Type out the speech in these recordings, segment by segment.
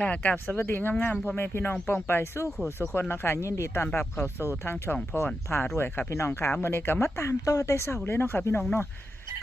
ค่ะกับสวัสดีงามๆพ่อแม่พี่น้องปองไปสู้ขู่สุคนนะคะยินดีต้อนรับเข้าสู่ทางช่องพรพารวยค่ะพี่น้องค่ะเมื่อนี้ก็มาตามต่อแต่เสาเลยเนาะค่ะพี่น้องเนาะ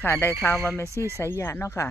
ค่ะได้ข่าวว่าเมซี่ไสยะเนาะค่ะ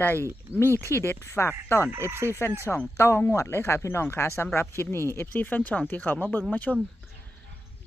ได้มีที่เด็ดฝากตอน FC แฟนช่องต่องวดเลยค่ะพี่น้องค่ะสำหรับคลิปนี้ FC แฟนช่องที่เขามาเบิ่งมาชม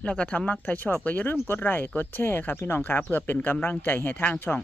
แล้วก็ทำมักถ้าชอบก็อย่าลืมกดไลค์กดแชร์ค่ะพี่น้องค่ะเพื่อเป็นกำลังใจให้ทางช่อง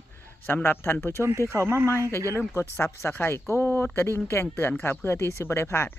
สำหรับท่านผู้ชมที่เขามาใหม่ก็อย่าลืมกดซับสไครต์กดกระดิ่งแจ้งเตือนค่ะเพื่อที่สิบได้พลาด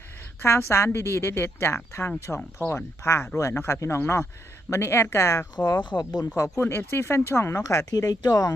ข่าวสารดีๆเด็ดๆจากทางช่องพรผ้ารวยเนาะค่ะพี่น้องเนาะวันนี้แอดกาขอขอบบุญขอบคุณเอฟซีแฟนช่องเนาะค่ะที่ได้จอง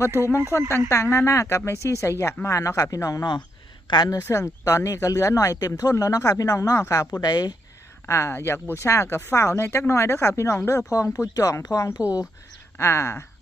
วัตถุมงคลต่างๆ หน้าๆกับไมซี่สายยะมาเนาะค่ะพี่น้องเนาะการเนื้อเสื่องตอนนี้ก็เหลือหน่อยเต็มท้นแล้วเนาะค่ะพี่น้องเนาะค่ะ ผู้ใดอ่าอยากบูชากับฝ้าวในจักหน่อยเด้อค่ะพี่น้องเด้อพองผู้จองพองผู้ อ่า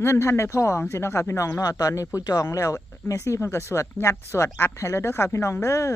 เงินท่านได้พ่องสิเนาะค่ะพี่น้องเนาะตอนนี้ผู้จองแล้วเมซี่เพิ่นก็สวดยัดสวดอัดให้แล้วเด้อค่ะพี่น้องเด้อ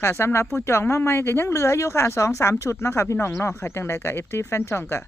ค่ะสำหรับผู้จองมาใหม่ก็ยังเหลืออยู่ค่ะสองสามชุดเนาะค่ะพี่น้องเนาะค่ะจังใดกับเอฟซีแฟนช่องก็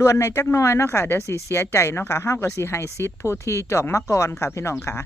ด่วนในจักน้อยเนาะค่ะเดี๋ยวสิเสียใจเนาะค่ะห้าวก็สิให้ซิดผู้ที่จองมาก่อนค่ะพี่น้องค่ะ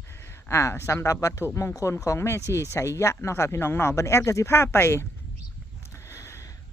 อ่าสำหรับวัตถุมงคลของแม่ชีไฉยะเนาะค่ะพี่น้องเนาะบันแอดก็สิพาไป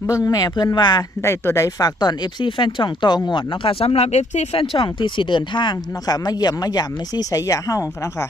เบิ่งแม่เพิ่อนว่าได้ตัวใดฝากตอน FC แฟนช่องต่องวดเนาะค่ะสำหรับ FC แฟนช่องที่สิเดินทางเนาะค่ะมาเยี่ยมมาหยามไม่ซี่ใส่ยะเฮาเนาะค่ะ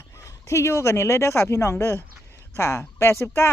ที่อยู่กันนี่เลยเด้อค่ะ พี่น้องเด้อค่ะ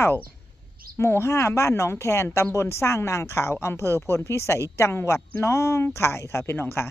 89หมู่5บ้านหนองแคนตำบลสร้างนางขาวอำเภอพลพิสัยจังหวัดน้องข่ายค่ะ พี่น้องค่ะ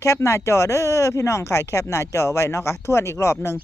แคปหน้าจอเด้อพี่น้องค่ะ แคปหน้าจอไว้เนาะค่ะทวนอีกรอบหนึ่ง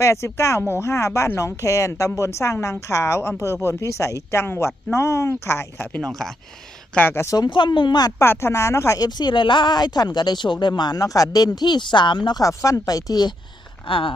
89 หมู่ 5 บ้านหนองแคนตำบลสร้างนางขาวอำเภอพลพิสัยจังหวัดน้องขายค่ะ พี่น้องค่ะ ค่ะก็สมความมุ่งมาตรปรารถนาเนาะค่ะ FC หลายๆท่านก็ได้โชคได้หมานเนาะค่ะ เด่นที่3เนาะค่ะ ฟันไปที่อ่า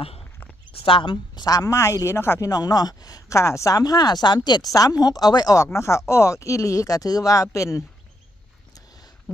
สามสามไม้อีหลีเนาะค่ะพี่น้องเนาะค่ะสามห้าสามเจ็ดสามหกเอาไว้ออกเนาะค่ะออกอีหลีก็ถือว่าเป็น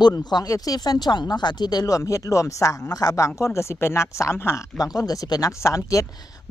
บุญของเอฟซีแฟนช่องเนาะค่ะที่ได้รวมเฮ็ดรวมสางนะคะบางคนก็สิเป็นนักสามหาบางคนก็สิเป็นนักสามเจ็ด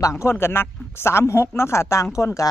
บางคนก็นักสามหกเนาะค่ะต่างคนก็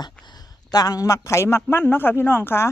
ต่างมักไผ่มักมั่นเนาะค่ะพี่น้องคะ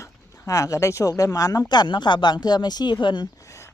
อ่าก็ได้โชคได้มาน้ำกันเนาะค่ะบางเทื่อไม่ชี้เพิ่น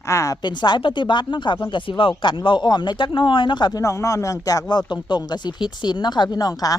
อ่าเป็นสายปฏิบัติเนาะค่ะเพิ่นก็สิเว้ากันเว้าอ้อมในจักน้อยเนาะค่ะพี่น้องนาะเนื่องจากเว้าตรงๆก็สิผิดศีลเนาะค่ะพี่น้องคะ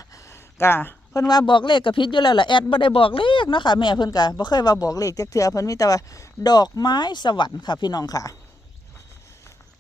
ก็ เพิ่นว่าบอกเลขก็ผิดอยู่แล้วล่ะแอดบ่ได้บอกเลขเนาะค่ะ แม่เพิ่นก็บ่เคยว่าบอกเลขจักเทื่อเพิ่นมีแต่ว่าดอกไม้สวรรค์ค่ะพี่น้องค่ะ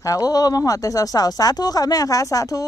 ค่ะ โอ้มาหอดแต่สาวๆสาธุค่ะแม่ค่ะ สาธุ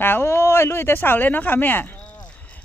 ค่ะโอ้ยลุยแต่เสาเลยเนาะค่ะแม่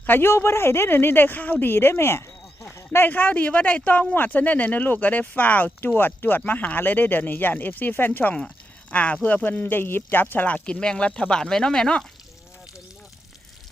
ค่ะอยู่บ่ได้ได้เดี๋ยวนี้ได้ข้าวดีได้แม่ได้ข้าวดีว่าได้ต้องงวดซะเนี่ยเนี่ยลูกก็ได้ฝ้าวจวดจวดมาหาเลยได้เดี๋ยวนี้ยานเอฟซีแฟนช่อง อ่า เพื่อเพิ่นได้ยิบจับฉลากกินแบ่งรัฐบาลไว้เนาะแม่เนาะ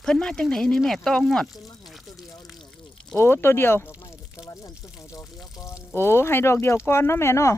เพิ่นมาจังไหนนี่แม่ตองงวดเป็นมาใหายตัวเดียวนึงเหรอลูกโอ้ตัวเดียว ดอกไม้สวรรค์นั่นตัวหายดอกเดียวก่อนโอ้ให้ดอกเดียวก่อนเนาะแม่เนาะ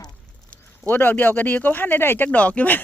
โอ้ดอกเดียวก็ดีก็พันได้ได้จักดอกอยู่แม่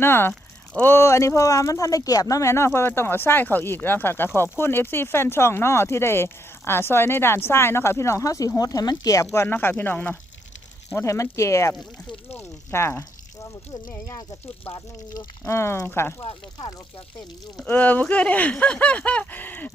เนาะโอ้อันนี้เพราะว่ามันท่านได้เก็บเนาะแม่เนาะเพราะว่าต้องเอาไส้เขาอีกแล้วค่ะก็ขอบคุณเอฟซีแฟนช่องเนาะที่ได้อ่าซอยในด่านซ้ายเนาะค่ะพี่น้องเฮาสิฮดให้มันเก็บก่อนเนาะค่ะพี่น้องเนาะฮดให้มันเก็บแต่มันสุดลงค่ะ ว่าเมื่อคืนแม่ย่างกับสุดบาทหนึงอยู่อืมค่ะ ว่าเดี๋ยวข้านออกจากเต้นอยู่เออเมื่อคืนเนี่ย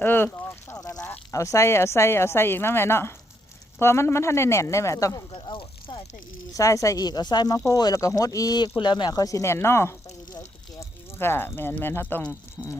เออ ดอกเข้าแล้วละเอาใส่เอาใส่เอาใส่อีกเนาะแม่เนาะเพราะว่ามันมันท่านได้แน่นได้แม่ต้อง ผมก็เอาใส่ใส่อีกใส่ใส่อีกเอาใส่มาโพยแล้วก็ฮดอีกพูดแล้วแม่ค่อยสิแน่นเนาะไปเรื่อยๆจะแก็บเองค่ะแม่นแม่นเขาต้องอืม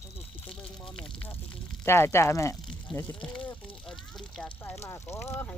ไปดูสิไปเบิ่งบ่แม่สิพาไปเบิ่งจ้าจ้าแม่เดี๋ยวสิไปเออผู้เอ่อบริจาคสายมาขอให้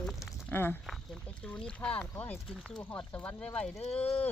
อ่าเป็นไป สู่นิพพานขอให้กินสู่ฮอดสวรรค์ไว้ๆเด้อ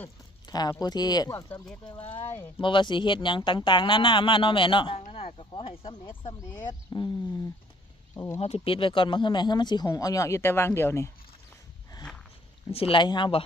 ค่ะ ผู้ที่ความสำเร็จไว้ๆบ่ว่าสิเฮ็ดหยังต่างๆหน้าๆมาเนาะแม่เนาะ ต่างๆนั่นน่ะก็ขอให้สำเร็จสำเร็จอืมโอ้เฮาสิปิดไว้ก่อนมาคือแม่คือมันสิหงเอาเหยาะอยู่แต่วางเดียวนี่มันสิไล่เฮาบ่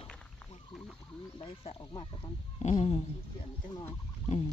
ใบสะออกมากับมันอืมเสียนจังหน่อยอืม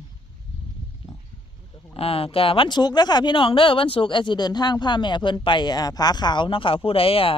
อ่าก็วันศุกร์เด้อค่ะพี่น้องเด้อวันศุกร์แอสิเดินทางพาแม่เพิ่นไปอ่าผาขาวเนาะค่ะผู้ใดอ่า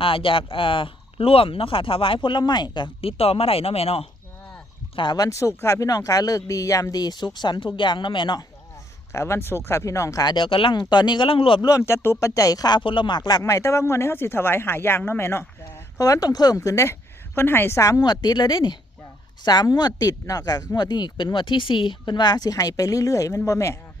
อ่าอยากอ่า ร่วมเนาะค่ะถวายผลไม้ก็ติดต่อมาได้เนาะแม่เนาะจ้าค่ะ วันศุกร์ค่ะพี่น้องค่ะเลิกดียามดีสุขสันต์ทุกอย่างเนาะแม่เนาะจ้าค่ะวันศุกร์ค่ะพี่น้องค่ะเดี๋ยวกำลังตอนนี้กำลังรวบรวมจตุปัจจัยค่าผลหมากหลากใหม่แต่ว่างวดนี้เขาสิถวายหายางเนาะแม่เนาะจ้าเพราะว่ามันต้องเพิ่มขึ้นเด้เพิ่นให้สามงวดติดเลยเด้นี่จ้าสามงวดติดเนาะกับงวดนี้เป็นงวดที่สี่เพิ่นว่าสิให้ไปเรื่อยๆแมันบ่แม่จ้าใ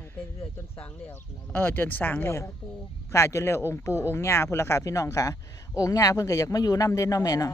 ห้ไปเรื่อยจนสางแล้วเออจนสร้างแล้วองค์ปู่ค่ะจนแล้วองค์ปู่องค์ย่าพุ่นละค่ะพี่น้องค่ะ องค์ย่าเพิ่นก็อยากมาอยู่นํเด้เนาะแม่เนาะ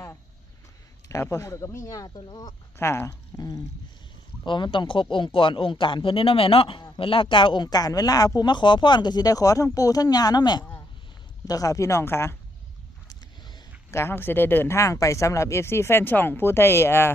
จ้ค่ะเพราะปู่แล้วก็มีญาตัวเนาะค่ะ อืมโอ้มันต้องครบองค์กรองค์การเพิ่นนี่เนาะแม่เนาะเวลากล่าวองค์การเวลาผู้มาขอพรก็สิได้ขอทั้งปู่ทั้งย่าเนาะแม่จ้าเด้อค่ะ พี่น้องค่ะก็เฮาก็สิได้เดินทางไปสำหรับ FC แฟนช่องผู้ได้อ่า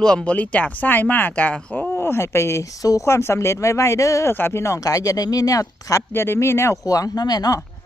ร่วมบริจาคทรายมากอะโอ้ให้ไปสู่ความสำเร็จไวๆเด้อค่ะ พี่น้องค่ะอย่าได้มีแนวขัดอย่าได้มีแนวขวางเนาะแม่เนาะอ่า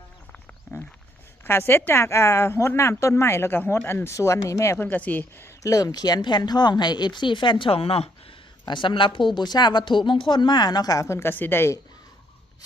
ค่ะเสร็จจากอ่าฮดน้ำต้นไม้แล้วก็ฮดอันสวนนี่แม่เพิ่นก็สิเริ่มเขียนแผ่นทองให้ FC แฟนช่องเนาะอ่าสำหรับผู้บูชาวัตถุมงคลมาเนาะค่ะเพิ่นก็สิได้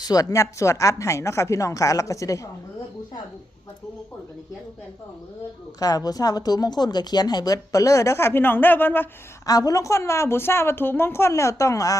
สวดยัดสวดอัดให้เนาะค่ะพี่น้องค่ะแล้วก็สิได้ท่องเบิดบูชาวัตถุมงคลก็ได้เขียนลูกแฟนท่องเบิดลูกค่ะบูชาวัตถุมงคลก็เขียนให้เบิดเปเลอเด้อค่ะพี่น้องเด้อเพิ่นว่าอ่าผู้ลางคนว่าบูชาวัตถุมงคลแล้วต้องอ่า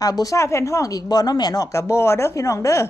อ่าบูชาแผ่นทองอีกบ่เนาะแม่เนาะก็บ่เด้อพี่น้องเด้อ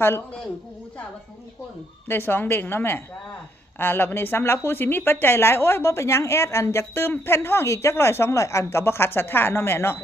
ค่ะน้องเด้งผู้บูชาวัตถุมงคลได้สองเด้งเนาะแม่ จ้าอ่าแล้ววันนี้สำหรับผู้สิมีปัจจัยหลายโอ้ยบ่เป็นหยังแอดอันอยากเติมแผ่นทองอีกจักร้อย200อันก็บ่ขัดศรัทธาเนาะแม่เนาะ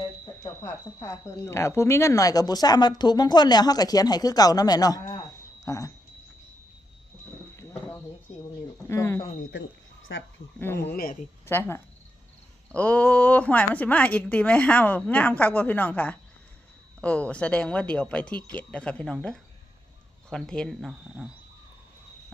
เจ้าภาพศรัทธาเพิ่นลูกอ่าผู้มีเงินหน่อยก็บูชาวัตถุมงคลแล้วเฮาก็เขียนให้คือเก่าเนาะแม่เนาะจ้า อ่าต้องเฮ็ดสิวันนี้ลูกอืต้องมต้องนี่ต้องสัตว์พี่อืม ต้องของแม่พี่ใช่ไหมโอ้หวยมันสิมาอีกดีไหมเฮางามคักว่าพี่น้องค่ะ โอ้แสดงว่าเดี๋ยวไปที่เกตนะคะพี่น้องเด้อ คอนเทนต์เนาะเอา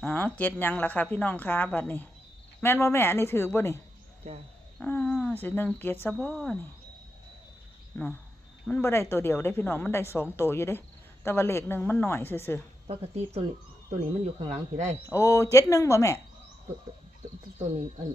เอาเจ็ดหยังละค่ะพี่น้องค่ะบัดนี้แม่นว่าแม่อันนี้ถือบ่นี่จ้าอ่าสิหนึ่งเกตซะบ่นี่เนาะมันบ่ได้ตัวเดียวได้พี่น้องมันได้สองตัวอยู่เด้ แต่ว่าเลขหนึ่งมันหน่อยซื่อปกติตัวนี้ตัวนี้มันอยู่ข้างหลังพี่ได้ ๆโอ้เจ็ดหนึ่งบ่แม่ ตัวตัวตัวนี้อัน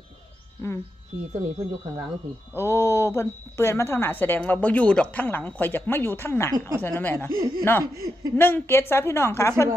อืม พี่ตัวนี้เพิ่นอยู่ข้างหลังพี่โอ้เพิ่นเปื้อนมาทางหน้าแสดงว่าบ่อยู่ดอกทางหลังข่อยอยากมาอยู่ทางหน้าเอาซะนะแม่นะเนาะหนึ่งเกตซะพี่น้องค่ะเพิ่น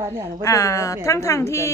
อ่าทั้งทางที่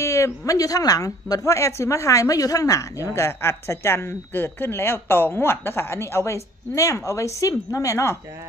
มันอยู่ทางหลังบัดพ่อแอดสิมาทายมาอยู่ทางหน้านี่มันก็อัศจรรย์เกิดขึ้นแล้วต่องวดนะคะอันนี้เอาไว้แนมเอาไว้ซิมเนาะแม่เนาะจ้า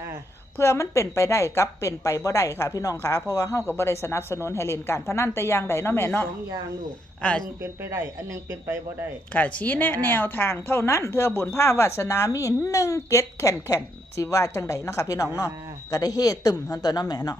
เพื่อมันเป็นไปได้กับเป็นไปบ่ได้ค่ะ พี่น้องค่ะเพราะว่าเฮาก็บ่ได้สนับสนุนให้เล่นการพนันแต่อย่างใดเนาะแม่เนาะ สองอย่างลูกอ่า อันหนึงเป็นไปได้ อันหนึงเป็นไปบ่ได้ ค่ะชี้แนะแนวทางเท่านั้นเพื่อบุญภาวาสนามีหนึ่งเก็ดแข่นแข่นสิว่าจังใดเนาะค่ะพี่น้องเนาะจ้าก็ได้เฮตึมทันตัวเนาะแม่เนาะ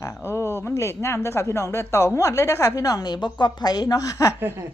ค่ะ โอ้ มันเหล็กงามเด้อค่ะพี่น้องเด้อต่องวดเลยเด้อค่ะพี่น้องนี่บ่กอบไผเนาะ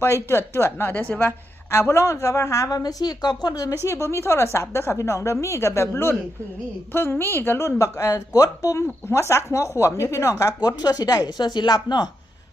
ไปจวดจวดๆเนาะเดี๋ยวสิว่า อ่าพวกเราก็ว่าหาว่าไม่ชี้กอบคนอื่นไม่ชี้บ่มีโทรศัพท์เด้อค่ะพี่น้องเด้อมีก็แบบรุ่น พึ่งนี่ เพึ่งมีก็รุ่นบักเอ่อกดปุ่มหัวซักหัวขวมอยู่พี่น้องค่ะกดชั่วสิได้ชั่วสิรับเนาะ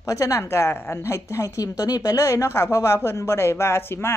เพราะฉะนั้นก็อันให้ให้ทีมตัวนี้ไปเลยเนาะค่ะเพราะว่าเพิ่นบ่ได้ว่าสิมา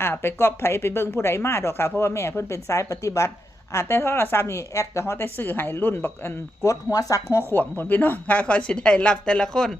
อ่าไปก๊อปไผไปเบิ่งผู้ใดมาดอกค่ะเพราะว่าแม่เพิ่นเป็นสายปฏิบัติอ่าแต่โทรศัพท์นี่แอดก็เฮาแต่ซื้อให้รุ่นบักอันกดหัวซักหัวขวมพุ่นพี่น้องค่ะเขาสิได้รับแต่ละคน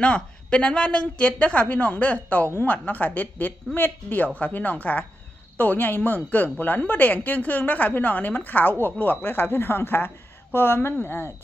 เนาะ เป็นอันว่า17เจ็ด้อค่ะพี่น้องเด้อต่องวดเนาะค่ะเด็ดเด็ดเม็ดเดียวค่ะพี่น้องค่ะโตใหญ่เมืองเกิ่งพลันบ่แดงจึงครึ่งเด้อค่ะพี่น้องอันนี้มันขาวอวกหลวกเลยค่ะพี่น้องค่ะเพราะว่ามัน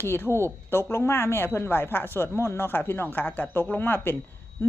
ขี่ทูบตกลงมาแม่เพิ่นไหวพระสวดมนต์เนาะค่ะพี่น้องค่ะก็ตกลงมาเป็น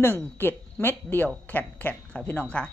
หนึ่งเกตเม็ดเดียวแข็นแข็นค่ะพี่น้องค่ะ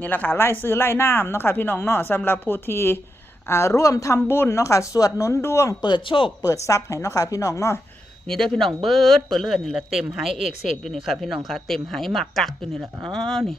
นี่แหละค่ะไล่ซื้อไล่น้ำเนาะค่ะพี่น้องเนาะสำหรับผู้ที่ร่วมทำบุญเนาะค่ะสวดนุนดวง เปิดโชค เปิดทรัพย์ให้เนาะค่ะพี่น้องเนาะ นี่เด้อพี่น้องเบิดเปิดเลือดนี่แหละเต็มหายเอกเสกอยู่นี่ค่ะ พี่น้องค่ะเต็มหายหมากกักอยู่นี่แหละอ๋อนี่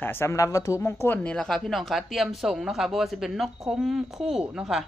ค่ะสำหรับวัตถุมงคลนี่แหละค่ะพี่น้องค่ะเตรียมส่งเนาะค่ะบ่ว่าจะเป็นนกคมคู่เนาะค่ะ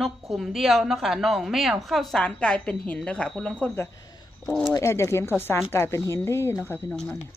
นกขุมเดียวเนาะค่ะน้องแมวข้าวสารกลายเป็นหินเด้อค่ะผู้ลางคนก็โอ้ยแอดอยากเห็นข้าวสารกลายเป็นหินดิเนาะค่ะพี่น้องนาะเนี่ย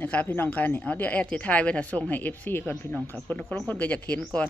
นะคะพี่น้องค่ะนี่เอาเดี๋ยวแอดจะทายไว้ถ้าส่งให้ FC ก่อนพี่น้องค่ะคนคนลางคนก็อยากเห็นก่อน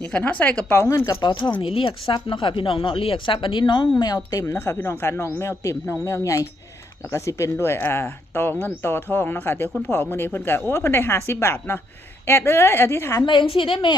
นี่คันเขาใส่กระเป๋าเงินกระเป๋าทองนี่เรียกซับเนาะค่ะพี่น้องเนาะเรียกซับอันนี้น้องแมวเต็มนะคะพี่น้องค่ะน้องแมวเต็มน้องแมวใหญ่แล้วก็สิเป็นด้วยอ่าต่อเงินต่อทองเนาะค่ะเดี๋ยวคุณพ่อมือนี้เพิ่นก็โอ้เพิ่นได้หาสิบบาทเนาะแอดเอ้ยอธิษฐานไว้ยังชีได้แม่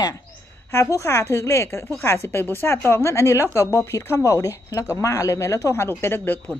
หาผู้ขาถือเลขผู้ขาสิไปบูชาต่อเงินอันนี้เราก็บ่ผิดคำเว้าเด้เราก็มาเลยแม่แล้วโทรหาลูกแต่ดึกๆพุ่น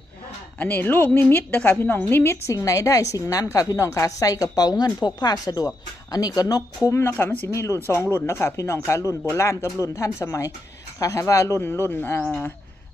อันนี้ลูกนิมิตเด้อค่ะพี่น้องนิมิตสิ่งไหนได้สิ่งนั้นค่ะ พี่น้องค่ะใส่กระเป๋าเงินพกพาสะดวก อันนี้ก็นกคุ้มนะคะมันสิมีรุ่นสองรุ่นนะคะพี่น้องค่ะรุ่นโบราณกับรุ่นท่านสมัยค่ะให้ว่ารุ่นรุ่นอ่า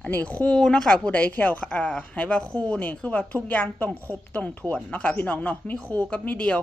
อันนี้คู่นะคะผู้ใดแควอ่าให้ว่าคู่นี่คือว่าทุกอย่างต้องครบต้องถ่วนนะคะพี่น้องเนาะมีคู่กับมีเดียว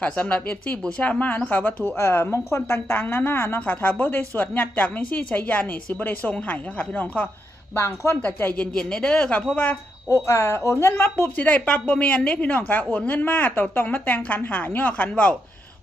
ค่ะสำหรับเอฟซีบูชามาเนาะค่ะวัตถุเอ่อมงคลต่างๆนานาเนาะค่ะถ้าบ่ได้สวดยัดจากไม่ซี่ใช้ยานี่สิบ่ได้ทรงให้นะค่ะพี่น้องเขาบางคนก็ใจเย็นๆเด้อค่ะ เพราะว่าโอเอ่อโอนเงินมาปุ๊บสิได้ปรับบ่แม่นเด้พี่น้องค่ะโอนเงินมาต้องต้องมาแต่งขันหาย่อขันเว้า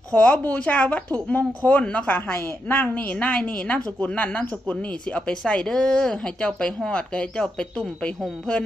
ขอบูชาวัตถุมงคลเนาะค่ะให้นั่งนี่นายนี่นามสกุลนั่นนามสกุลนี่สิเอาไปใส่เด้อให้เจ้าไปฮอดก็ให้เจ้าไปตุ่มไปห่มเพิ่น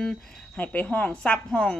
ให้ไปห้องทรัพย์ห้อง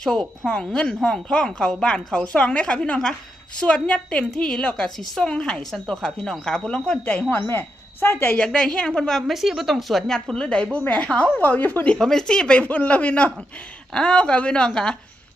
โชคห้องเงินห้องทองเขาบ้านเขาซองได้ค่ะพี่น้องคะส่วนยัดเต็มที่แล้วก็สิส่งให้สันตัวค่ะพี่น้องค่ะผู้ลางคนใจฮ้อนแม่ซาใจอยากได้แห้งพิ่นว่าเมซี่บ่ต้องสวดยัดพุ่นหรือใดบ่แม่เฮาเว้าอยู่ผู้เดียวเมซี่ไปพุ่นแล้วพี่น้องอ้าวค่ะพี่น้องค่ะ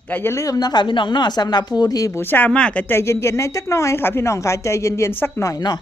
ก็อย่าลืมนะคะพี่น้องเนาะสำหรับผู้ที่บูชามากก็ใจเย็นๆแน่จักหน่อยค่ะ พี่น้องค่ะใจเย็นๆสักหน่อยเนาะ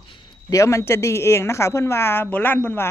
เดี๋ยวมันจะดีเองนะคะ เพิ่นว่าโบราณเพิ่นว่า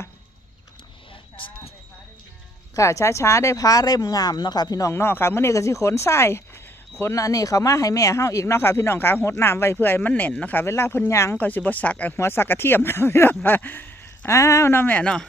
ค่ะช้าๆได้พาเร่มงามเนาะค่ะพี่น้องเนาะค่ะมื้อนี้ก็สิขนทรายขนอันนี้เขามาให้แม่เฮาอีกเนาะค่ะพี่น้องค่ะหดน้ำไว้เพื่อให้มันแน่นเนาะค่ะเวลาเพิ่นย่างก็สิบ่สักหัวสักกระเทียมนะพี่น้องค่ะอ้าวเนาะแม่เนาะ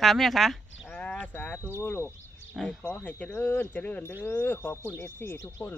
ค่ะแม่คะอ่าสาธุลูกอ่าให้ขอให้เจริญเจริญเด้อขอบคุณเอฟซีทุกคน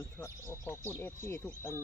ขอบคุณเอฟซีทุกอัน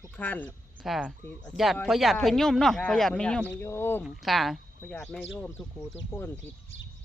ทุกท่านค่ะที่ญาติพ่อญาติพ่อโยมเนาะพ่อญาติแม่โยมพ่อญาติแม่โยมค่ะพ่อญาติแม่โยมทุกครูทุกคนที่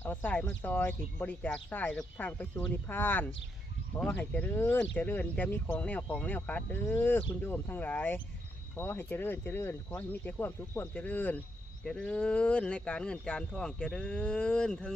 เอาทรายมาซอยที่บริจาคทรายแล้วทางไปสู่นิพพานขอให้เจริญเจริญจะมีของแนวของแนวคัดเด้อคุณโยมทั้งหลาย ขอให้เจริญเจริญขอให้มีแต่ความสุขความเจริญ เจริญในการเงินการทองเจริญทั้ง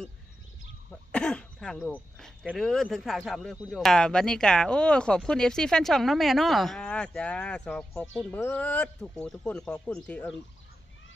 ทางโลกเจริญทั้งทางธรรมเลยคุณโยมอ่าบัดนี้ก็โอ้ขอบคุณ FC แฟนช่องเนาะแม่เนาะจ้าจ้าสอบขอบคุณเบิดทุกผู้ทุกคนขอบคุณที่เอิ่ม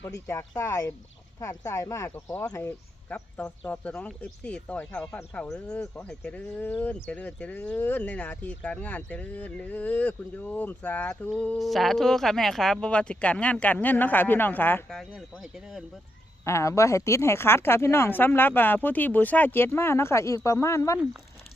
บริจาคทรายท่านทรายมากก็ขอให้ กลับตอบตอบสนองเอฟซีต่อยเท่าพันเท่าเลยขอให้เจริญ เจริญเจริญในหน้าที่การงานเจริญเลยคุณโยมสาธุสาธุค่ะแม่ค่ะบ่ว่าสิการงานการเงินเนาะค่ะพี่น้องค่ะ การเงินขอให้เจริญเบิดอ่าบ่ให้ติดให้คัดค่ะพี่น้องสำหรับอ่าผู้ที่บูชาเจ็ดมาเนาะค่ะอีกประมาณวัน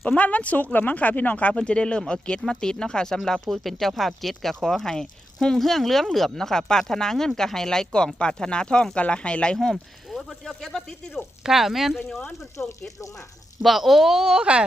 ประมาณวันศุกร์แล้วมั้งค่ะพี่น้องค่ะเพิ่นจะได้เริ่มเอาเกตมาติดเนาะค่ะสำหรับผู้เป็นเจ้าภาพเจ็ดก็ขอให้หุ่งเฮืองเลื้องเหลื่อมเนาะค่ะปรารถนาเงินก็ให้ไหลกล่องปรารถนาทองก็ละให้ไหลโฮมโอ้ย เพิ่นสิเอาเก็บมาติดดิลูกค่ะแม่นกระย้อนเพิ่นส่งเก็บลงมานะบ่โอ้ค่ะ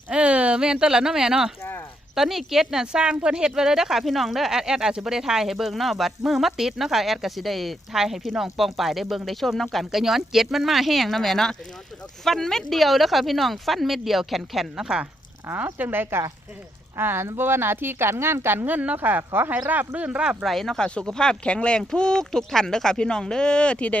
เออแม่นตัวละเนาะแม่เนาะ จ้าตอนนี้เกตน่ะสร้างเพิ่นเฮ็ดไว้เลยเด้อค่ะพี่น้องเด้อแอดแอดอาจสิบ่ได้ถ่ายให้เบิ่งเนาะบัดมือมาติดเนาะค่ะแอดก็สิได้ถ่ายให้พี่น้องปองปายได้เบิ่งได้ชมนํกันก็ย้อนเจ็ดมันมาแห้งเนาะแม่เนาะกระย้อนเพิ่นอาก็บฟันเม็ดเดียวแล้วค่ะพี่น้องฟันเม็ดเดียวแข็งๆเนาะค่ะอ้าวจังไดกะ เอ่าเพราะว่าหน้าที่การงานการเงินเนาะค่ะ ขอให้ราบรื่นราบไหลเนาะค่ะ สุขภาพแข็งแรงทุกทุกท่านเด้อค่ะพี่น้องเด้อที่ได้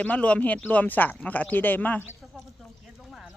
มารวมเฮ็ดรวมสร้างเนาะค่ะที่ได้มาเก็บเฉพาะเพิ่นส่งเก็บลงมาก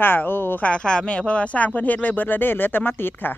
ค่ะโอ้ค่ะค่ะแม่เพราะว่าสร้างเพิ่นเฮ็ดไว้เบิดแล้วเด้เหลือแต่มาติดค่ะ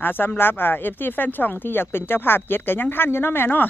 อ่าสำหรับอ่า FT แฟนช่องที่อยากเป็นเจ้าภาพเจ็ดก็ยังทันอยู่เนาะแม่เนาะ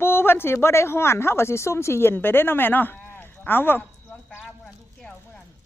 ปูเพิ่นสิบ่ได้ฮ้อนเฮาก็สิซุ่มสิเย็นไปได้เนาะแม่เนาะเอาว่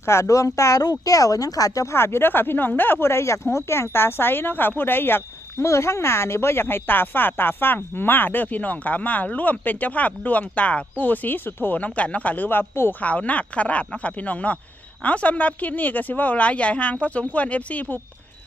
ค่ะดวงตาลูกแก้วก็ยังขาดเจ้าภาพอยู่เด้อค่ะพี่น้องเด้อผู้ใดอยากหูแกงตาใสเนาะค่ะ ผู้ใดอยากมือทั้งหน้านี่บ่อยากให้ตาฝ้าตาฟางมาเด้อพี่น้องค่ะมาร่วมเป็นเจ้าภาพดวงตาปู่ศรีสุโธน้ำกันเนาะค่ะหรือว่าปู่ขาวนาคคราชเนาะค่ะพี่น้องเนาะเอาสำหรับคลิปนี้ก็สิว่าหลายใหญ่ห่างพอสมควร FC ผู้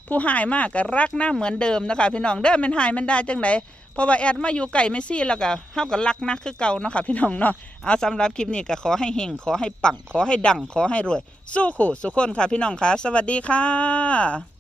ผู้หายมากก็รักหน้าเหมือนเดิมนะคะพี่น้องเด้อมันหายมันได้จังได เพราะว่าแอดมาอยู่ไก่ไม่ซี่แล้วก็เฮากับรักนักคือเก่าเนาะค่ะพี่น้องเนาะเอาสำหรับคลิปนี้ก็ขอให้เฮงขอให้ปังขอให้ดังขอให้รวย สู้ขู่สุขคนค่ะพี่น้องค่ะ สวัสดีค่ะ